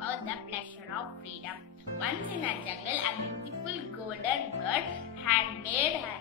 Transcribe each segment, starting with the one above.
about the pleasure of freedom. Once in a jungle, a beautiful golden bird had made her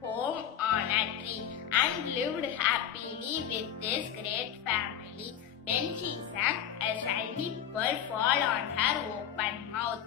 home on a tree and lived happily with this great family. Then she sang a shiny pearl fall on her open mouth.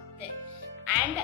And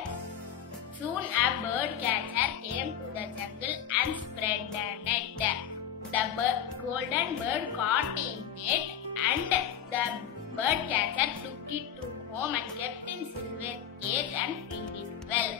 soon a bird catcher came to the jungle and spread the net. The bird, golden bird caught in it and the bird catcher took it to home and kept in silver cage and feed it well.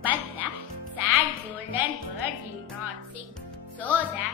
But the sad golden bird did not sing. So the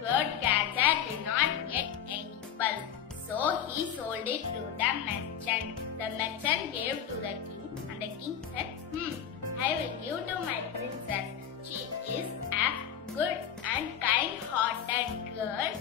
bird catcher did not get any pearl. So he sold it to the merchant. The merchant gave to the king and the king said, Hmm, I will give to my princess. She is a good and kind-hearted girl.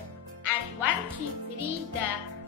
And once she freed the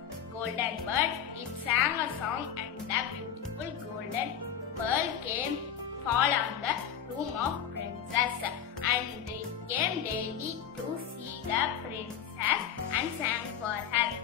golden bird, it sang a song and the beautiful golden pearl came fall on the room of princess and it came daily to see the princess and sang for her.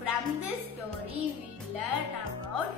From this story we learn about